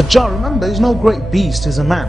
Dajjal, remember, is no great beast, is a man.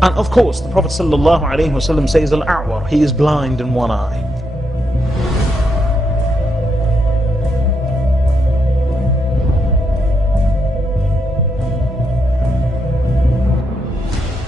And of course, the Prophet ﷺ says, Al-A'war, he is blind in one eye.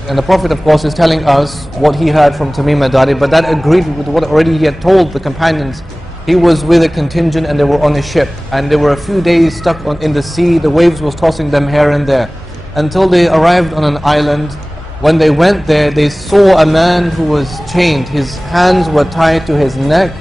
And the Prophet, of course, is telling us what he heard from Tamim Dari, but that agreed with what already he had told the companions. He was with a contingent and they were on a ship. And they were a few days stuck on, in the sea. The waves was tossing them here and there. Until they arrived on an island. When they went there, they saw a man who was chained. His hands were tied to his neck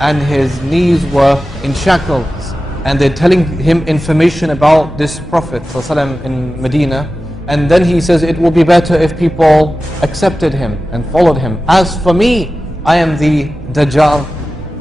and his knees were in shackles. And they're telling him information about this Prophet ﷺ in Medina. And then he says, it will be better if people accepted him and followed him. As for me, I am the Dajjal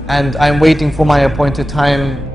and I'm waiting for my appointed time.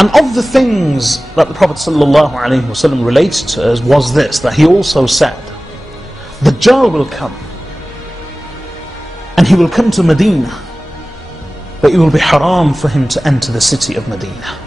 And of the things that the Prophet ﷺ related to us was this, that he also said, Dajjal will come, and he will come to Medina, but it will be haram for him to enter the city of Medina,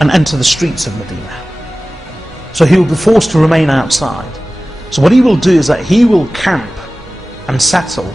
and enter the streets of Medina. So he will be forced to remain outside. So what he will do is that he will camp and settle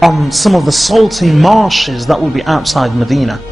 on some of the salty marshes that will be outside Medina.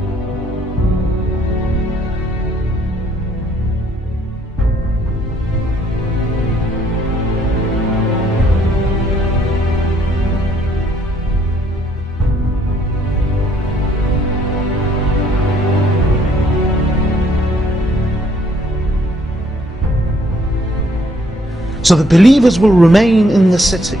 So the believers will remain in the city,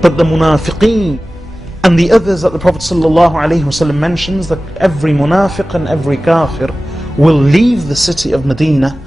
but the munafiqeen And the others that the Prophet ﷺ mentions that every munafiq and every kafir will leave the city of Medina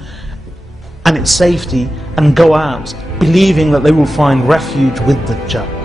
and its safety and go out believing that they will find refuge with the Dajjal.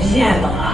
Viendra.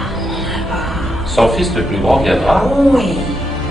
Son fils le plus grand viendra. oui,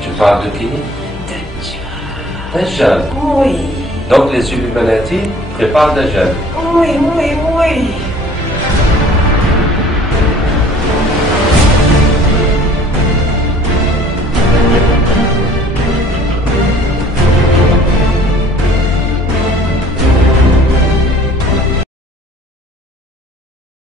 Tu parles de qui? Dajjal. Dajjal. Oui, Donc les Illuminati préparent Dajjal. oui, oui, oui.